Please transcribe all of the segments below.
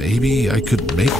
Maybe I could make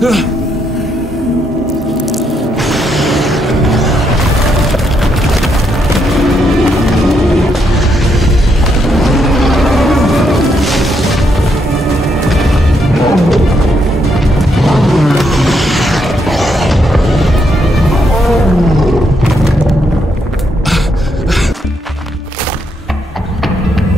one.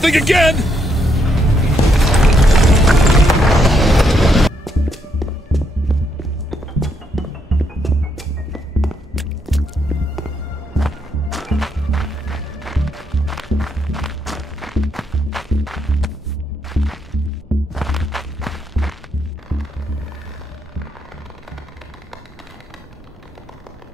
this thing again!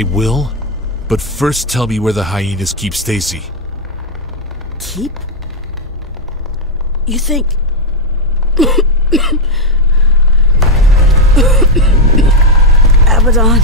I will, but first tell me where the hyenas keep Stacy. Keep? You think. Abaddon.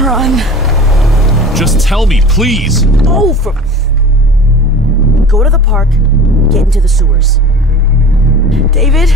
Run. Just tell me, please! Oh, for. Go to the park, get into the sewers. David?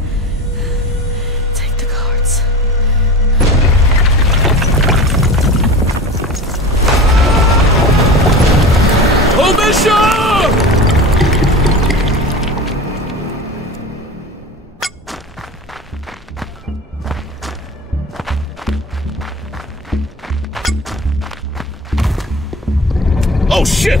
Oh shit!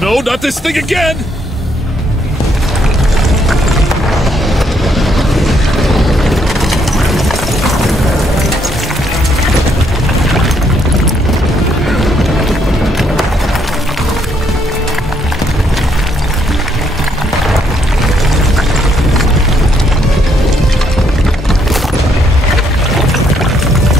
No, not this thing again!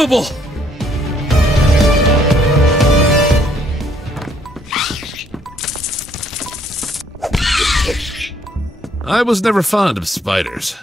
Unbelievable! I was never fond of spiders.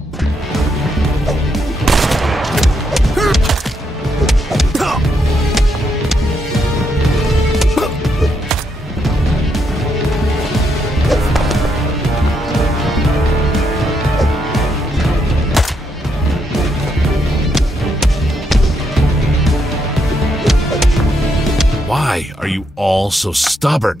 So stubborn?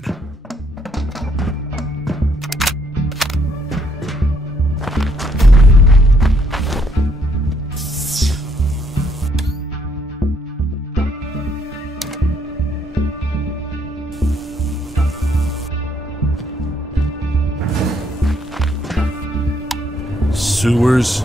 Sewers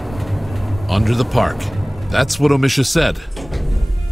under the park. That's what Omisha said.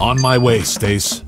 On my way, Stace.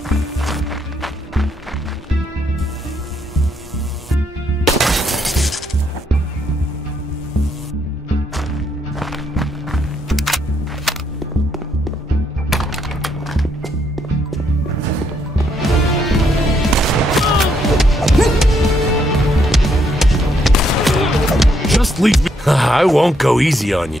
Leave me. I won't go easy on you.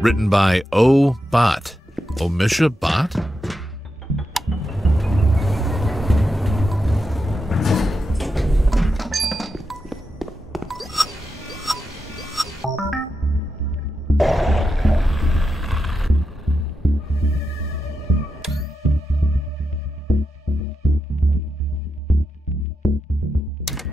Written by O. Bot. Omisha Bot?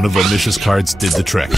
One of Omisha's cards did the trick.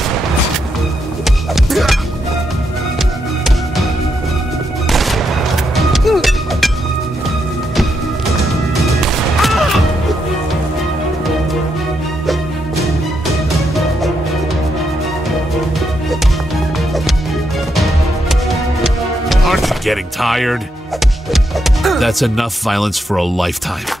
Enough violence for a lifetime.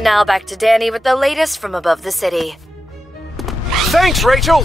And now back to Danny with the latest from above the city. Thanks, Rachel!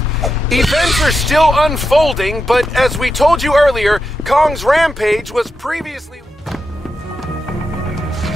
Events are still unfolding, but as we told you earlier, Kong's rampage was previously.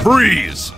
Freeze!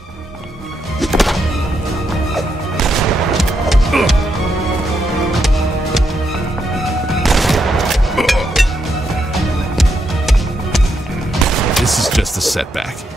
This is just a setback.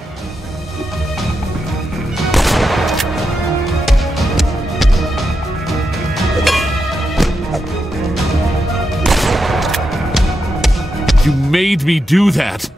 Made me do that!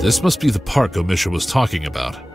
This must be the park Omisha was talking about.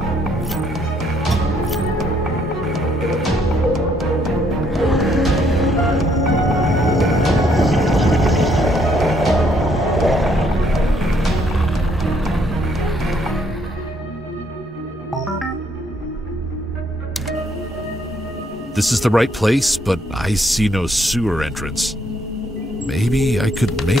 The right place, but I see no sewer entrance. Maybe I could make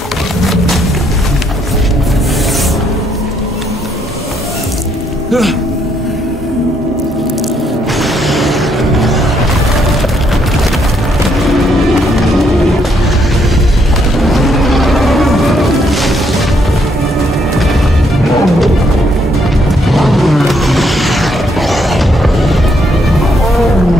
one.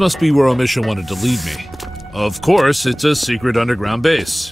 must be where Omisha wanted to lead me. Of course, it's a secret underground base.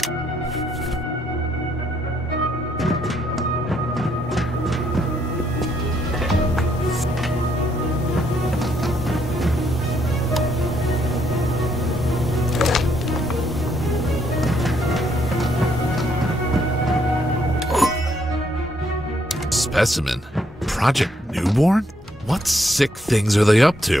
Specimen. Project Newborn? What sick things are they up to?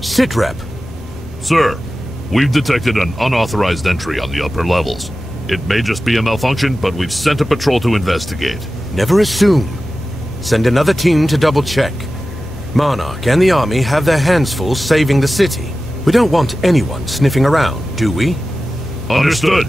Sitrep, Sir, we've detected an unauthorized entry on the upper levels. It may just be a malfunction, but we've sent a patrol to investigate. never assume. Send another team to double check. Monarch and the army have their hands full saving the city. We don't want anyone sniffing around, do we? Understood.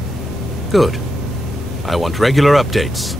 Good. I want regular updates.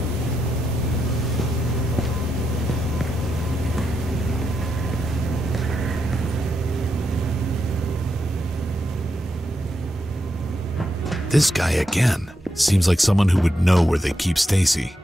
This guy again. Seems like someone who would know where they keep Stacy.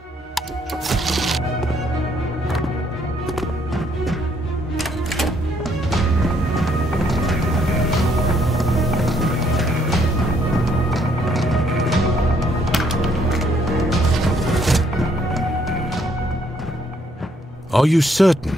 Are you certain?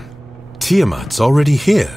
Tiamat's already here.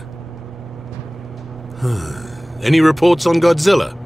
Hmm. Any reports on Godzilla?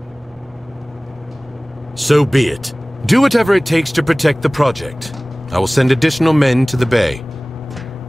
So be it. Do whatever it takes to protect the project. I will send additional men to the bay.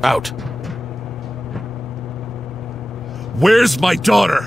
Out. Where's my daughter?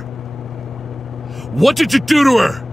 What did you do to her?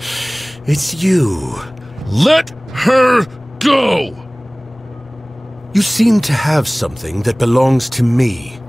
It's you. Let her go! You seem to have something that belongs to me.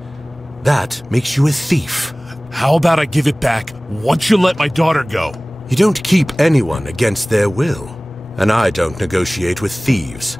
That makes you a thief. How about I give it back once you let my daughter go? You don't keep anyone against their will. And I don't negotiate with thieves.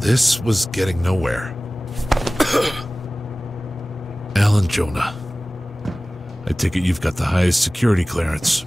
This was getting nowhere. Alan Jonah. I take it you've got the highest security clearance.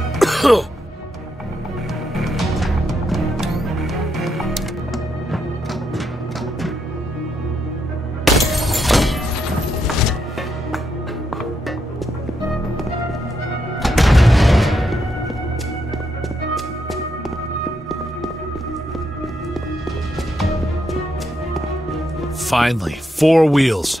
Finally, four wheels.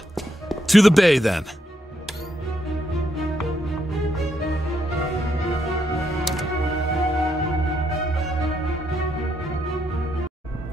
To the bay, then.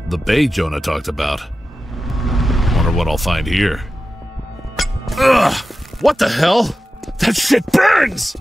The bay Jonah talked about. Wonder what I'll find here. Ugh! What the hell? That shit burns!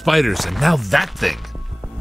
Spiders, and now that thing.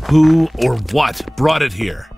Who or what brought it here?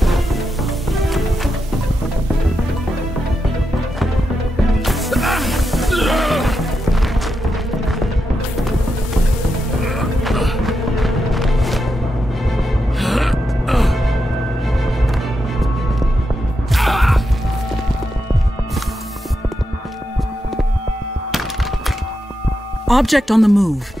Object on the move.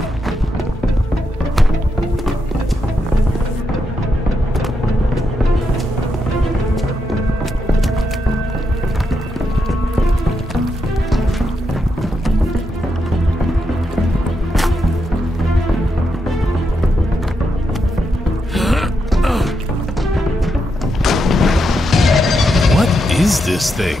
Is this thing?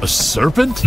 A serpent?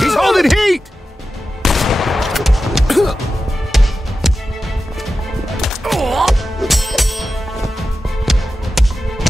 He's holding heat!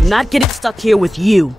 Not getting stuck here with you.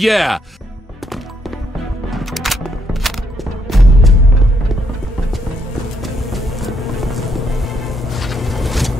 Yeah!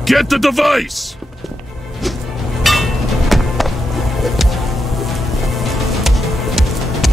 Get the device!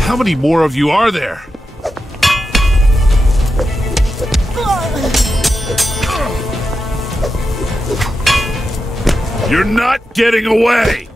How many more of you are there? You're not getting away!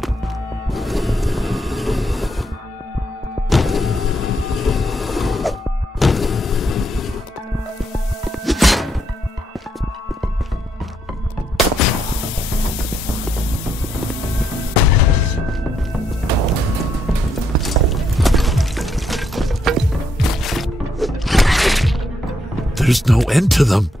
There's no end to them.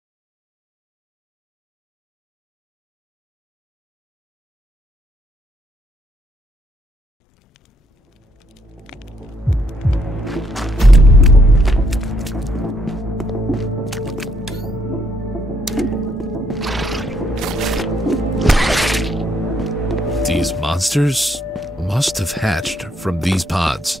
These monsters must have hatched from these pods.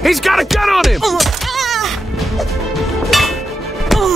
He's got a gun on him!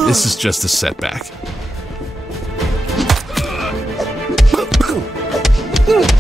This is just a setback.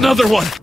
Another one!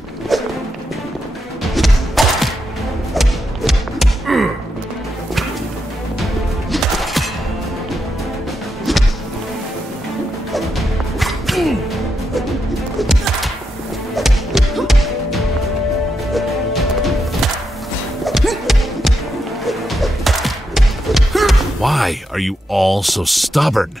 So stubborn?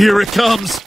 Here it comes!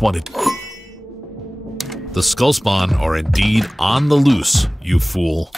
wanted. The Skull Spawn are indeed on the loose, you fool.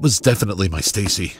That was definitely my Stacy.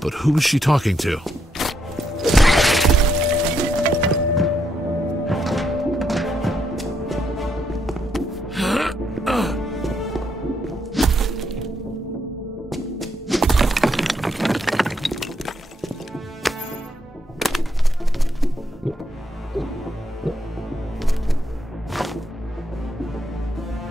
But who was she talking to?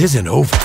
This isn't over.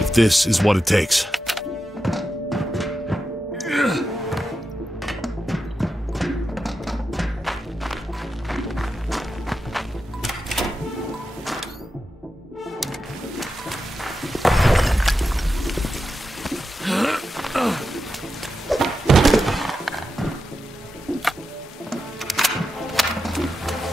If this is what it takes.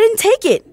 Didn't take it.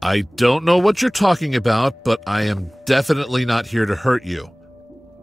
I don't know what you're talking about, but I am definitely not here to hurt you.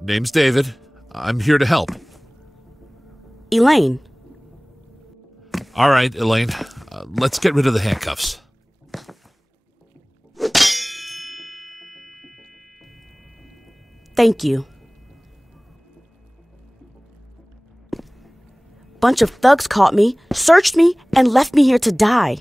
Name's David. I'm here to help. Elaine, All right, Elaine. Uh, let's get rid of the handcuffs. thank you. Bunch of thugs caught me, searched me, and left me here to die.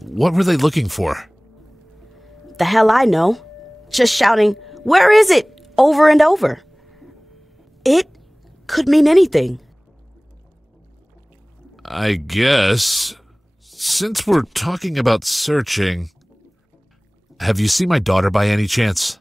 What were they looking for? The hell I know. Just shouting, Where is it? over and over. It could mean anything. I guess. Since we're talking about searching, have you seen my daughter by any chance?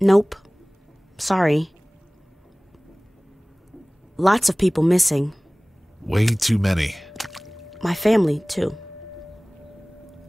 Nope. Sorry. Lots of people missing. Way too many. My family, too.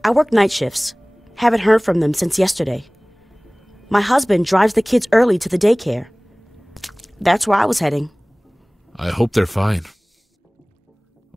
I work night shifts. Haven't heard from them since yesterday. My husband drives the kids early to the daycare. That's where I was heading. I hope they're fine.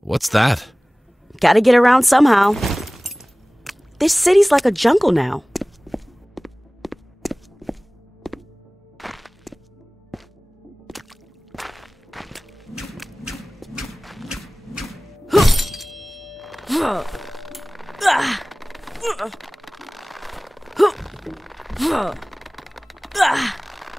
What's that? Gotta get around somehow. This city's like a jungle now.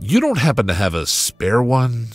You don't happen to have a spare one?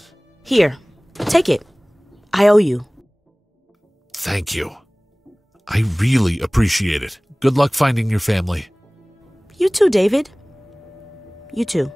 Here, take it. I owe you. Thank you. I really appreciate it. Good luck finding your family. You too, David. You too.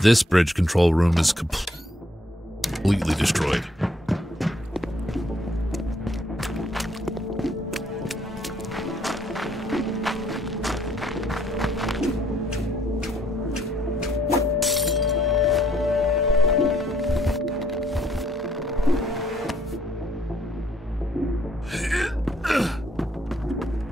This bridge control room is completely destroyed.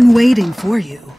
Been waiting for you.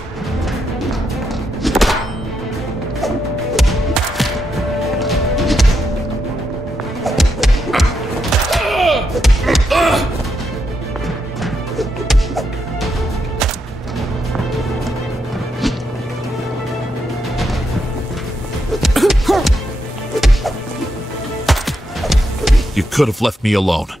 Could have left me alone.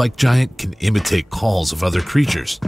Like giant can imitate calls of other creatures.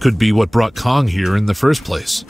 Could be what brought Kong here in the first place.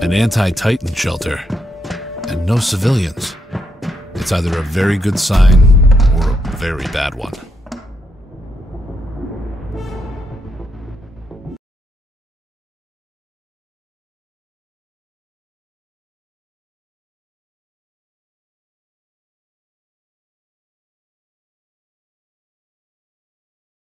An anti Titan shelter, and no civilians. It's either a very good sign or a very bad one.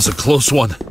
Was a close one.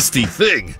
Nasty thing!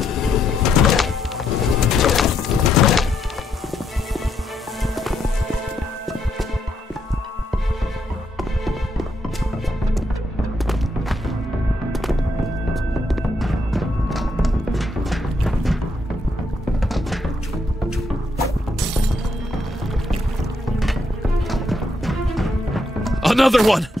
Another one!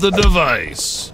The device.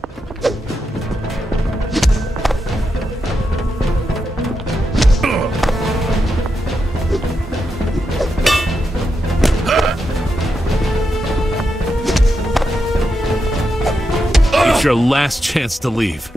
It's your last chance to leave.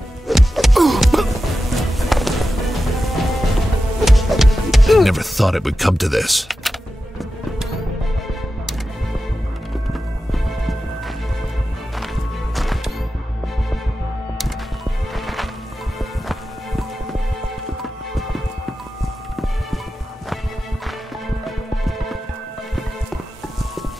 Never thought it would come to this.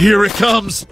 Here it comes!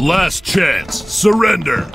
Last chance. Surrender.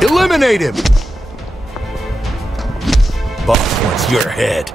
Eliminate him! Boss wants your head.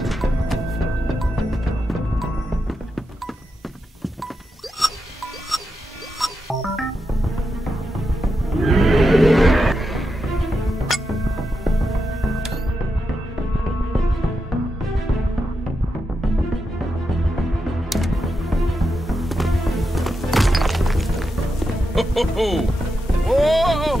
Whoa!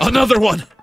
Another one!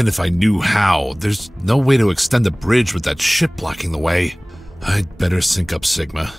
Even if I knew how, there's no way to extend the bridge with that ship blocking the way. I'd better sync up Sigma.